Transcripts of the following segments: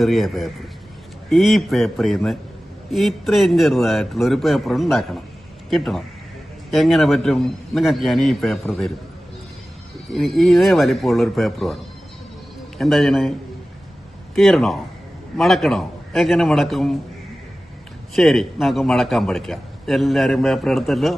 ചെറിയ പേപ്പർ ഈ പേപ്പറിൽ നിന്ന് ഇത്രയും ചെറുതായിട്ടുള്ള ഒരു പേപ്പർ ഉണ്ടാക്കണം. കിട്ടണം. എങ്ങനെ പറ്റും? നിങ്ങൾക്ക് ഞാൻ ഈ പേപ്പർ തരും. ഇതേ വലിപ്പമുള്ളൊരു പേപ്പർ വേണം. എന്താ ചെയ്യണേ? കീറണോ? മടക്കണോ? എങ്ങനെ മടക്കും? ശരി നമുക്ക് മടക്കാൻ പഠിക്കാം. എല്ലാവരും പേപ്പർ എടുത്തല്ലോ?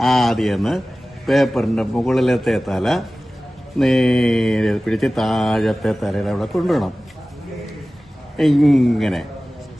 ആദ്യമെന്ന് പേപ്പറിന്റെ മുകളിലത്തെ തല നേരെ പിടിച്ച് താഴത്തെ തലയിൽ അവിടെ കൊണ്ടുവരണം. ഇങ്ങനെ.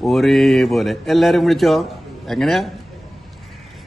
ഒരേപോലെ. എല്ലാവരും വിളിച്ചോ? എങ്ങനെയാ?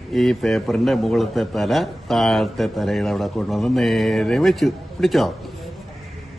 ഈ പേപ്പറിന്റെ മുകളിലത്തെ തല താഴത്തെ തലയുടെ അവിടെ കൊണ്ടുവന്ന് നേരെ വെച്ചു. പിടിച്ചോ?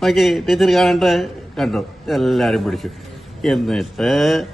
നോക്കി ടീച്ചർ കാണട്ടെ? കണ്ടു? എല്ലാവരും പിടിച്ചു. എന്നിട്ട്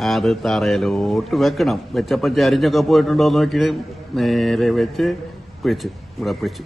അത് തറയിലോട്ട് വെക്കണം. വെച്ചപ്പോൾ ചരിഞ്ഞൊക്കെ പോയിട്ടുണ്ടോ എന്ന് നോക്കി. നേരെ വെച്ച് പിടിച്ചു. ഇവിടെ പിടിച്ചു.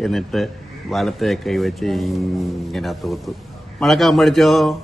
എന്നിട്ട് വലത്തെ കൈ വെച്ച് ഇങ്ങനെ തൂത്തു. മഴക്കാൻ പഠിച്ചോ?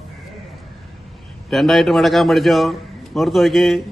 രണ്ടായിട്ട് മടക്കാൻ പഠിച്ചോ? നോർത്ത് നോക്കി.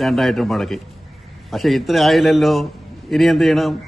രണ്ടായിട്ടും മടക്കി. പക്ഷെ ഇത്ര ആയില്ലല്ലോ. ഇനി എന്ത് ചെയ്യണം?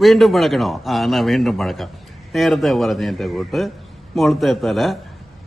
വീണ്ടും മടക്കണോ? ആ എന്നാ വീണ്ടും മടക്കാം. നേരത്തെ പറഞ്ഞതിന്റെ കൂട്ട് മുളത്തെ തല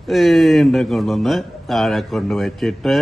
വീണ്ടും കൊണ്ടുവന്ന് താഴെ കൊണ്ട് വെച്ചിട്ട്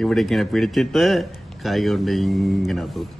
ഇവിടെ ഇങ്ങനെ പിടിച്ചിട്ട് കൈ കൊണ്ട് ഇങ്ങനെ തൂക്കും.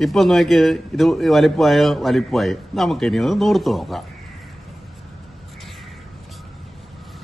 ഇപ്പം നോക്കി ഇത് വലിപ്പമായോ? വലിപ്പമായി. നമുക്കിനി ഒന്ന് നൂർത്ത് നോക്കാം.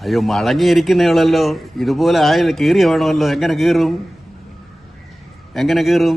അയ്യോ മടങ്ങിയിരിക്കുന്നവളല്ലോ ഇതുപോലെ ആയ കീറി വേണമല്ലോ. എങ്ങനെ കീറും? എങ്ങനെ കീറും?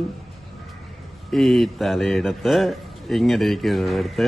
ഈ തലയെടുത്ത് ഇങ്ങനെ എടുത്ത്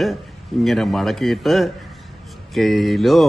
ഇങ്ങനെ മടക്കിയിട്ട് സ്കെയിലോ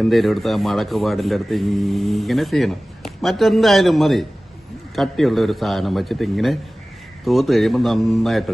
എന്തേലും എടുത്ത് ആ മടക്കുപാടിന്റെ അടുത്ത് ഇങ്ങനെ ചെയ്യണം. മറ്റെന്തായാലും മതി. കട്ടിയുള്ള ഒരു സാധനം വെച്ചിട്ട് ഇങ്ങനെ തൂത്ത് കഴിയുമ്പോൾ നന്നായിട്ട്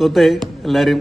തൂത്തേ എല്ലാവരും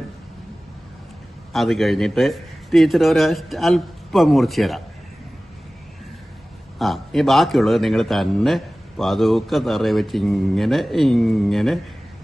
അത് കഴിഞ്ഞിട്ട് ടീച്ചർ ഒരു അല്പം മുറിച്ച് തരാം. ആ ഈ ബാക്കിയുള്ളത് നിങ്ങൾ തന്നെ പതുക്കെ തറയെ വെച്ച് ഇങ്ങനെ ഇങ്ങനെ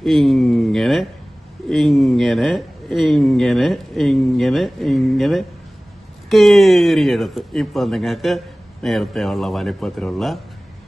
ഇങ്ങനെ ഇങ്ങനെ ഇങ്ങനെ ഇങ്ങനെ ഇങ്ങനെ കയറിയെടുത്ത് ഇപ്പം നിങ്ങൾക്ക് നേരത്തെ ഉള്ള വലിപ്പത്തിലുള്ള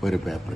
ഒരു പേപ്പർ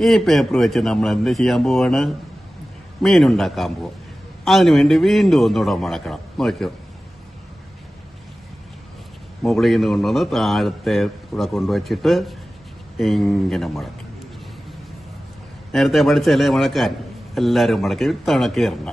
ഈ പേപ്പർ വെച്ച് നമ്മൾ എന്ത് ചെയ്യാൻ പോവാണ്? മീനുണ്ടാക്കാൻ പോവും. അതിനുവേണ്ടി വീണ്ടും ഒന്നുകൂടെ മുടക്കണം. നോക്കിയോ? മുകളിൽ നിന്ന് കൊണ്ടുവന്ന് താഴത്തെ കൂടെ കൊണ്ടുവച്ചിട്ട് ഇങ്ങനെ മുടക്കി നേരത്തെ പഠിച്ചല്ലേ മടക്കാൻ എല്ലാവരും മടക്കി തവണ കയറണ്ട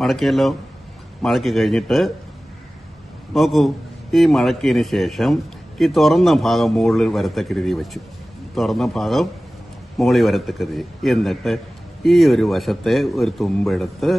മടക്കിയല്ലോ മടക്കി കഴിഞ്ഞിട്ട് നോക്കൂ ഈ മടക്കിയതിന് ശേഷം ഈ തുറന്ന ഭാഗം മുകളിൽ വരത്തക്ക രീതി വെച്ചു. തുറന്ന ഭാഗം മുകളിൽ വരത്തക്ക രീതി. എന്നിട്ട് ഈ ഒരു വശത്തെ ഒരു തുമ്പെടുത്ത്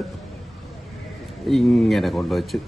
ഇങ്ങനെ കൊണ്ടുവച്ചു.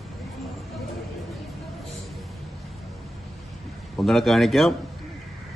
ഒന്നുകൂടെ കാണിക്കാം.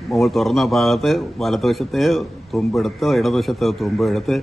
മുകൾ തുറന്ന ഭാഗത്ത് വലതുവശത്തെ തുമ്പെടുത്ത് ഇടതുവശത്തെ തുമ്പെടുത്ത്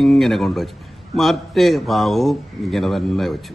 ഇങ്ങനെ കൊണ്ടുവച്ചു മറ്റേ ഭാഗവും ഇങ്ങനെ തന്നെ വെച്ചു.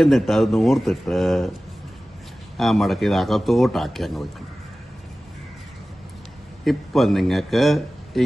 എന്നിട്ട് അത് നൂർത്തിട്ട് ആ മടക്കി അകത്തോട്ടാക്കി അങ്ങ് വെക്കും. ഇപ്പം നിങ്ങൾക്ക്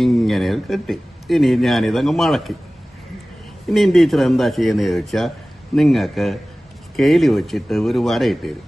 ഇങ്ങനെ കിട്ടി. ഇനി ഞാനിതങ്ങ് മടക്കി. ഇനി ടീച്ചർ എന്താ ചെയ്യുന്നത് ചോദിച്ചാൽ നിങ്ങൾക്ക് സ്കെയിൽ വെച്ചിട്ട് ഒരു വരയിട്ട് തരും.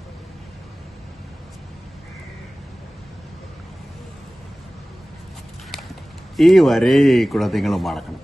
ഈ വരയിൽ കൂടെ നിങ്ങൾ മടക്കണം.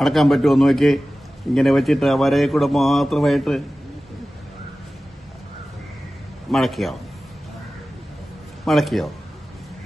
അടക്കാൻ പറ്റുമോ നോക്കി? ഇങ്ങനെ വെച്ചിട്ട് ആ വരയിൽ കൂടെ മാത്രമായിട്ട് മടക്കിയോ? മടക്കിയോ?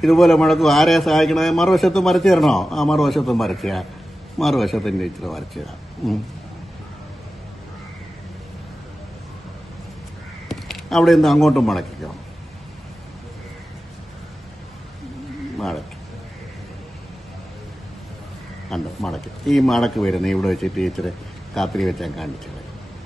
ഇതുപോലെ മടക്കും. ആരെ സഹായിക്കണേ? മറുവശത്ത് വരച്ചു തരണോ? ആ മറുവശത്തും വരച്ചുക മറുവശത്തിന്റെ ഇച്ചിരി വരച്ചു തരാം. അവിടെ നിന്ന് അങ്ങോട്ടും മടക്കിക്കോ മടക്കി കണ്ടു മടക്ക്. ഈ മടക്ക് വരുന്നത് ഇവിടെ വെച്ചിട്ട് ഇച്ചിരി കാത്തിരി വെച്ചാൽ കാണിച്ചു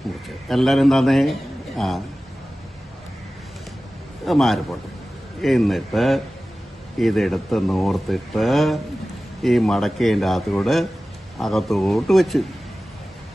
മുറിച്ച് എല്ലാവരും എന്താന്നേ? ആ. മാറിപ്പോട്ടെ എന്നിട്ട് ഇതെടുത്ത് നോർത്തിട്ട് ഈ മടക്കേന്റെ അകത്തൂടെ അകത്തോട്ട് വെച്ച്.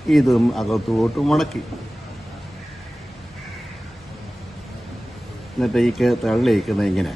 ഇതും അകത്തോട്ട് മടക്കി. എന്നിട്ട് ഈ തള്ളിയിരിക്കുന്നത് ഇങ്ങനെ.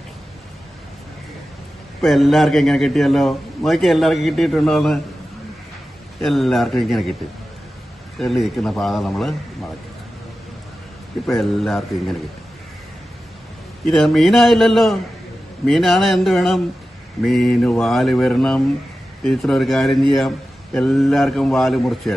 ഇപ്പൊ എല്ലാവർക്കും ഇങ്ങനെ കിട്ടിയല്ലോ? നോക്കി എല്ലാവർക്കും കിട്ടിയിട്ടുണ്ടോന്ന്? എല്ലാവർക്കും ഇങ്ങനെ കിട്ടി. തെളിയിക്കുന്ന പാത നമ്മൾ മടക്കി. ഇപ്പം എല്ലാവർക്കും ഇങ്ങനെ കിട്ടി. ഇത് മീനായില്ലല്ലോ? മീനാണ് എന്ത് വേണം? മീന് വാൽ വരണം. ടീച്ചർ കാര്യം ചെയ്യാം. എല്ലാവർക്കും വാൽ മുറിച്ച്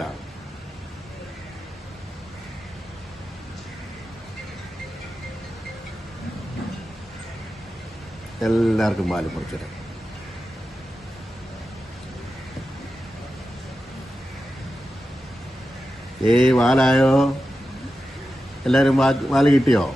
എല്ലാവർക്കും പാൽ തരാം. ഏയ് വാലായോ എല്ലാവരും വാൽ കിട്ടിയോ?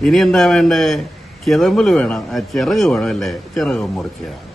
ഇനി എന്താ വേണ്ടേ? ചിതമ്പൽ വേണം. ആ ചിറക് വേണം അല്ലേ? ചിറക് മുറിച്ചു തരാം.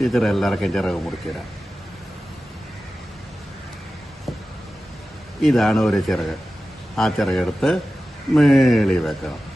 ടീച്ചർ എല്ലാവർക്കും ചിറക് മുറിച്ചു തരാം. ഇതാണ് ഒരു ചിറക്. ആ ചിറകെടുത്ത് മേളി വെക്കണം.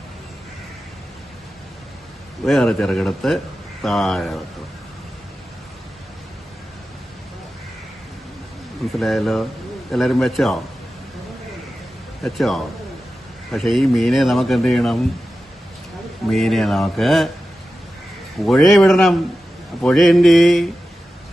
വേറെ ചെറുകിടത്ത് താഴെ വെക്കണം. മനസ്സിലായല്ലോ? എല്ലാവരും വെച്ചോ? വെച്ചോ? പക്ഷെ ഈ മീനെ നമുക്ക് എന്ത് ചെയ്യണം? മീനെ നമുക്ക് പുഴയെ വിടണം. പുഴ എന്ത്?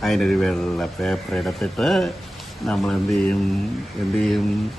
അതിനൊരു വെള്ള പേപ്പർ എടുത്തിട്ട് നമ്മൾ എന്ത് ചെയ്യും? എന്ത് ചെയ്യും?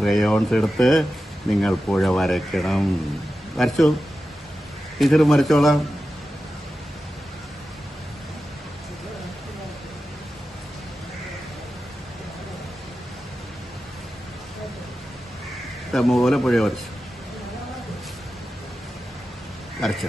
ക്രയോൺസ് എടുത്ത് നിങ്ങൾ പുഴ വരയ്ക്കണം. വരച്ചു. ടീച്ചർ വരച്ചോളാം തമ്മ പോലെ പുഴ വരച്ചു. വരച്ചു.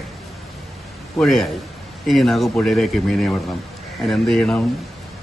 പുഴയായി. ഇനി നമുക്ക് പുഴയിലേക്ക് മീനെ വിടണം. അതിനെന്ത് ചെയ്യണം?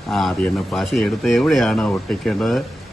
ആദ്യം തന്നെ പശ എടുത്ത് എവിടെയാണ് ഒട്ടിക്കേണ്ടത്?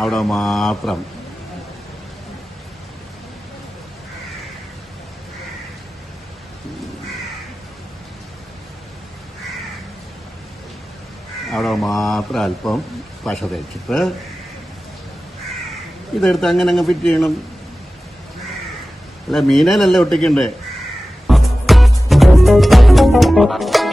അവിടെ മാത്രം. അവിടെ മാത്രം അല്പം പശ തേച്ചിട്ട് ഇതെടുത്ത് അങ്ങനെ അങ്ങ് ഫിറ്റ് ചെയ്യണം. അല്ല മീനേലല്ലേ ഒട്ടിക്കണ്ടേ?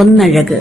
ഒന്നഴക്.